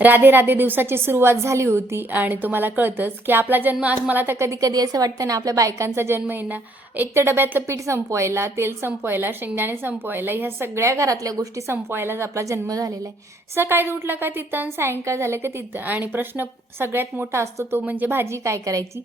राधे राधे दिवसाची सुरुवात झाली होती आणि तुम्हाला कळतंच की आपला जन्म मला तर कधी कधी असं वाटतं ना आपल्या बायकांचा जन्म आहे ना एक तर डब्यातलं पीठ संपवायला तेल संपवायला शेंगदाणे संपवायला ह्या सगळ्या घरातल्या गोष्टी संपवायलाच आपला जन्म झालेला आहे. सकाळी उठला का तिथं आणि सायंकाळ झालं का तिथं आणि प्रश्न सगळ्यात मोठा असतो तो म्हणजे भाजी काय करायची?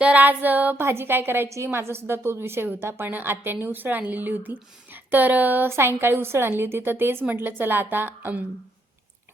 तर आज भाजी काय करायची माझा सुद्धा तोच विषय होता पण आत्यांनी उसळ आणलेली होती. तर सायंकाळी उसळ आणली होती तर तेच म्हटलं चला आता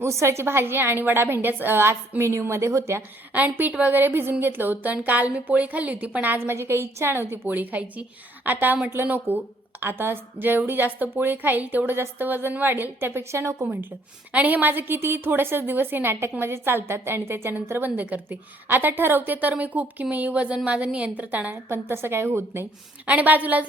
उसळची भाजी आणि वडा भेंड्याच आज मेन्यूमध्ये होत्या. आणि पीठ वगैरे भिजून घेतलं होतं आणि काल मी पोळी खाल्ली होती पण आज माझी काही इच्छा नव्हती पोळी खायची. आता म्हटलं नको. आता जेवढी जास्त पोळी खाईल तेवढं जास्त वजन वाढेल त्यापेक्षा नको म्हटलं. आणि हे माझं किती थोडंसं दिवस हे नाटक माझे चालतात आणि त्याच्यानंतर बंद करते. आता ठरवते तर मी खूप की मी वजन माझं नियंत्रित आणाय पण तसं काही होत नाही. आणि बाजूलाच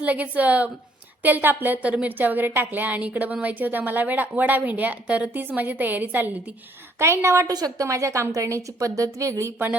लगेच तेल तापलं तर मिरच्या वगैरे टाकल्या आणि इकडं बनवायच्या होत्या मला वेडा वडा भेंड्या तर तीच माझी तयारी चालली होती. काहींना वाटू शकतं माझ्या काम करण्याची पद्धत वेगळी पण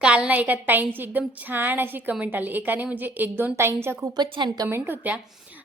काल ना एका ताईंची एकदम छान अशी कमेंट आली. एकाने म्हणजे एक दोन ताईंच्या खूपच छान कमेंट होत्या.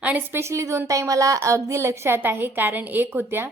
आणि स्पेशली दोन ताई मला अगदी लक्षात आहे कारण एक होत्या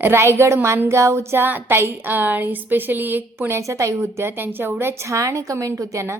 रायगड मानगावच्या ताई आणि स्पेशली एक पुण्याच्या ताई होत्या. त्यांच्या एवढ्या छान कमेंट होत्या ना.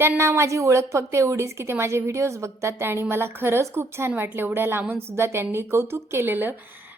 त्यांना माझी ओळख फक्त एवढीच की ते माझे व्हिडिओज बघतात आणि मला खरंच खूप छान वाटलं. एवढ्या लांबूनसुद्धा त्यांनी कौतुक केलेलं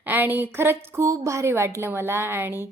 आणि खरंच खूप भारी वाटलं मला आणि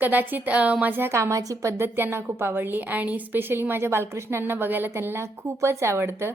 कदाचित माझ्या कामाची पद्धत त्यांना खूप आवडली आणि स्पेशली माझ्या बालकृष्णांना बघायला त्यांना खूपच आवडतं.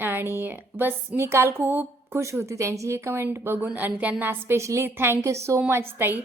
आणि बस मी काल खूप खुश होती. त्यांची ही कमेंट बघून आणि त्यांना स्पेशली थँक्यू सो मच ताई.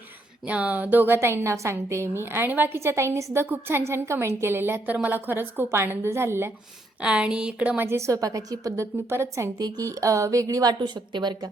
दोघा ताईंना सांगते मी. आणि बाकीच्या ताईंनी सुद्धा खूप छान छान कमेंट केलेल्या तर मला खरंच खूप आनंद झालेला आहे. आणि इकडं माझी स्वयंपाकाची पद्धत मी परत सांगते की वेगळी वाटू शकते बरं का.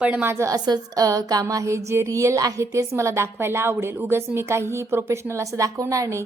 पण माझं असंच काम आहे. जे रिअल आहे तेच मला दाखवायला आवडेल. उगाच मी काहीही प्रोफेशनल असं दाखवणार नाही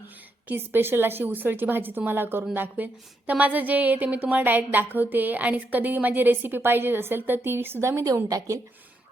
की स्पेशल अशी उसळची भाजी तुम्हाला करून दाखवेल. तर माझं जे आहे ते मी तुम्हाला डायरेक्ट दाखवते. आणि कधी माझी रेसिपी पाहिजे असेल तर ती सुद्धा मी देऊन टाकेल.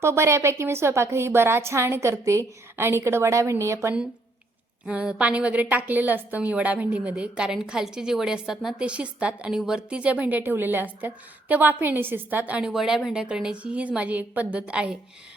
पण बऱ्यापैकी मी स्वयंपाकही बरा छान करते. आणि इकडं वडा भेंडी पण पाणी वगैरे टाकलेलं असतं मी वडा भेंडीमध्ये कारण खालचे जे वडे असतात ना ते शिजतात आणि वरती ज्या भेंड्या ठेवलेल्या असतात त्या वाफेने शिजतात आणि वड्या भेंड्या करण्याची हीच माझी एक पद्धत आहे.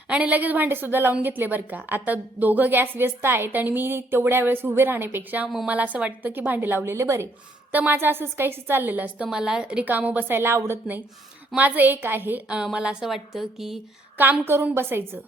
आणि लगेच भांडेसुद्धा लावून घेतले बरं का. आता दोघं गॅस व्यस्त आहेत आणि मी तेवढ्या वेळेस उभे राहण्यापेक्षा मग मला असं वाटतं की भांडे लावलेले बरे. तर माझं असंच काहीसं चाललेलं असतं. मला रिकामं बसायला आवडत नाही. माझं एक आहे मला असं वाटतं की काम करून बसायचं.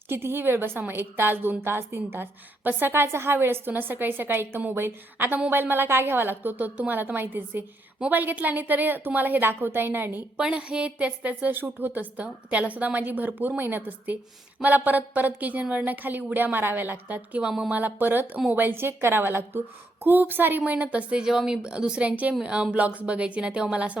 कितीही वेळ बसा मग एक तास दोन तास तीन तास. पण सकाळचा हा वेळ असतो ना सकाळी सकाळी एक तर मोबाईल. आता मोबाईल मला का घ्यावा लागतो? तो तुम्हाला तर माहितीच आहे. मोबाईल घेतला नाही तरी तुम्हाला हे दाखवता येणार नाही. पण हे त्याच त्याचं शूट होत असतं. त्याला सुद्धा माझी भरपूर मेहनत असते. मला परत परत किचनवरनं खाली उड्या माराव्या लागतात किंवा मग मला परत मोबाईल चेक करावा लागतो. खूप सारी मेहनत असते. जेव्हा मी दुसऱ्यांचे ब्लॉग्स बघायचे ना तेव्हा मला असं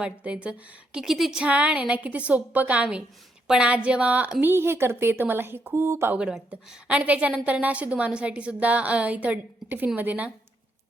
वाटायचं की किती छान आहे ना किती सोपं काम आहे. पण आज जेव्हा मी हे करते तर मला हे खूप अवघड वाटतं. आणि त्याच्यानंतर ना शिदुमानूसाठी सुद्धा इथं टिफिनमध्ये ना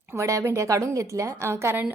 वड्या भेंड्या काढून घेतल्या. कारण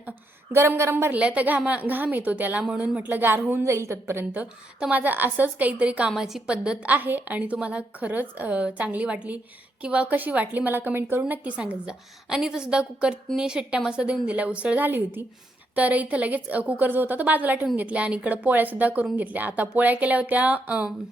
गरम गरम भरल्या तर घामा घाम येतो त्याला. म्हणून म्हटलं गार होऊन जाईल तत्पर्यंत. तर माझं असंच काहीतरी कामाची पद्धत आहे आणि तुम्हाला खरंच चांगली वाटली किंवा कशी वाटली मला कमेंट करून नक्की सांगत जा. आणि तसुद्धा सुद्धा कुकरने शिट्ट्या मसा देऊन दिल्या. उसळ झाली होती. तर इथं लगेच कुकर जो होता तो बाजूला ठेवून घेतला आणि इकडं पोळ्यासुद्धा करून घेतल्या. आता पोळ्या केल्या होत्या अम,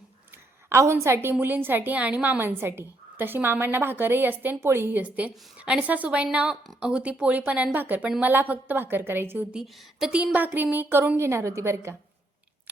आहोंसाठी मुलींसाठी आणि मामांसाठी. तशी मामांना भाकरही असते आणि पोळीही असते. आणि सासूबाईंना होती पोळी पण आणि भाकर पण मला फक्त भाकर करायची होती. तर तीन भाकरी मी करून घेणार होती बरं का.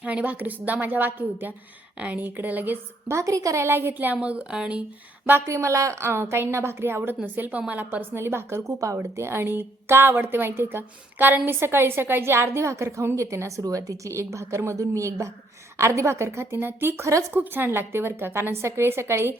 आणि भाकरीसुद्धा माझ्या बाकी होत्या. आणि इकडे लगेच भाकरी करायला घेतल्या मग. आणि भाकरी मला काहींना भाकरी आवडत नसेल पण मला पर्सनली भाकर खूप आवडते. आणि का आवडते माहिती आहे का? कारण मी सकाळी सकाळी जी अर्धी भाकर खाऊन घेते ना सुरुवातीची एक भाकरमधून मी एक भाकर अर्धी भाकर खाते ना ती खरंच खूप छान लागते बरं का. कारण सकाळी सकाळी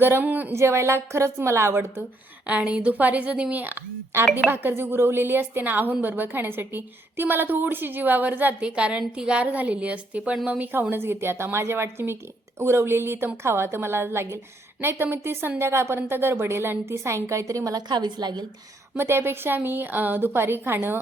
गरम जेवायला खरंच मला आवडतं. आणि दुपारी जरी मी अर्धी भाकर जी उरवलेली असते ना आहून बरोबर खाण्यासाठी ती मला थोडीशी जीवावर जाते कारण ती गार झालेली असते. पण मग मी खाऊनच घेते. आता माझ्या वाटते मी उरवलेली तर खावा तर मला लागेल. नाही तर मग ती संध्याकाळपर्यंत गडबडेल आणि ती सायंकाळी तरी मला खावीच लागेल. मग त्यापेक्षा मी दुपारी खाणं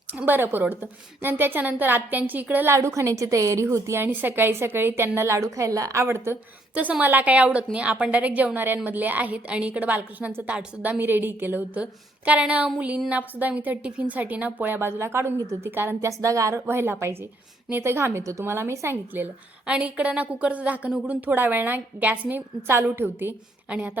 बरं परवडतं. आणि त्याच्यानंतर आत्यांची इकडं लाडू खाण्याची तयारी होती आणि सकाळी सकाळी त्यांना लाडू खायला आवडतं. तसं मला काही आवडत नाही. आपण डायरेक्ट जेवणाऱ्यांमधले आहेत आणि इकडं बालकृष्णांचं ताटसुद्धा मी रेडी केलं होतं. कारण मुलींनासुद्धा मुलींना सुद्धा मी तर टिफिनसाठी ना पोळ्या बाजूला काढून घेत होती. कारण त्यासुद्धा गार व्हायला पाहिजे. नाही तर घाम येतो तुम्हाला मी सांगितलेलं. आणि इकडं ना कुकरचं झाकण उघडून थोडा वेळ ना गॅस मी चालू ठेवते. आणि आता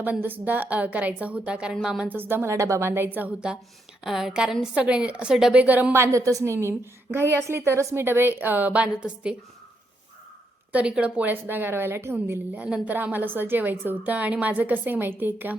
बंदसुद्धा करायचा होता. कारण मामांचा सुद्धा मला डबा बांधायचा होता. कारण सगळे असं डबे गरम बांधतच नाही मी. घाई असली तरच मी डबे बांधत असते. तर इकडं पोळ्यासुद्धा गारवायला ठेवून दिलेल्या. नंतर आम्हाला असं जेवायचं होतं आणि माझं कसं आहे माहिती आहे का?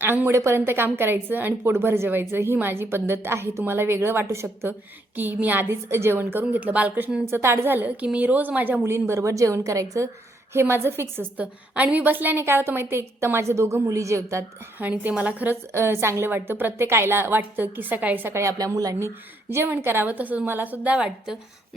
अंगमुडेपर्यंत काम करायचं आणि पोटभर जेवायचं ही माझी पद्धत आहे. तुम्हाला वेगळं वाटू शकतं की मी आधीच जेवण करून घेतलं. बालकृष्णांचं ताट झालं की मी रोज माझ्या मुलींबरोबर जेवण करायचं. हे माझं फिक्स असतं. आणि मी बसल्याने काय होतं माहिती आहे तर माझे दोघं मुली जेवतात आणि ते मला खरंच चांगलं वाटतं. प्रत्येक आईला वाटतं की सकाळी सकाळी आपल्या मुलांनी जेवण करावं तसंच मला सुद्धा वाटतं.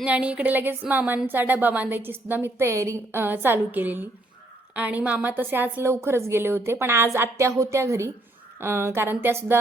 आणि इकडे लगेच मामांचा डबा बांधायची सुद्धा मी तयारी चालू केलेली. आणि मामा तसे आज लवकरच गेले होते पण आज आत्या होत्या घरी. कारण त्यासुद्धा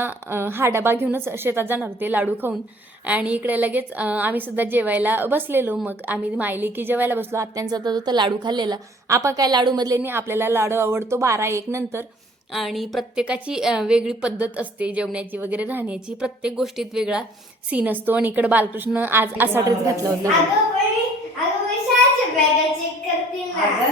हा डबा घेऊनच शेतात जाणार होते लाडू खाऊन. आणि इकडे लगेच आम्ही सुद्धा जेवायला बसलेलो. मग आम्ही मायली की जेवायला बसलो. आत्यांचा तर होता लाडू खाल्लेला. आपण काय लाडूमधले नाही आपल्याला लाडू आवडतो बारा एक नंतर. आणि प्रत्येकाची अं, वेगळी पद्धत असते जेवण्याची वगैरे राहण्याची. प्रत्येक गोष्टीत वेगळा सीन असतो. आणि इकडे बालकृष्ण आज असा ड्रेस घातला होता.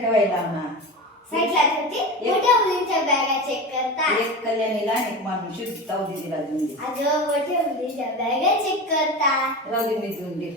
ठेवायला मोठ्या मुलींच्या बॅगा चेक करता. एक कल्याणीला आणि एक माणूस शुद्ध ताऊ दिला देऊन दे अगं मोठ्या मुलींच्या बॅगा चेक करता. राहू दे मी देऊन दे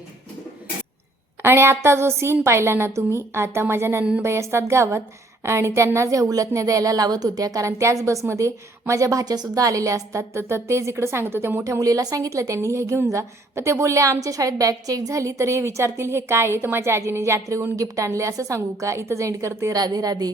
आणि आता जो सीन पाहिला ना तुम्ही आता माझ्या नंदबाई असतात गावात आणि त्यांनाच ह्या उलटण्या द्यायला लावत होत्या कारण त्याच बसमध्ये माझ्या भाच्यासुद्धा आलेल्या असतात. तर तर तेच इकडं सांगत होत्या मोठ्या मुलीला सांगितलं त्यांनी हे घेऊन जा. तर ते बोलले आमच्या शाळेत बॅग चेक झाली तर हे विचारतील हे काय आहे? तर माझ्या आजीने यात्रेहून गिफ्ट आणले असं सांगू का? इथंच एंड करते राधे राधे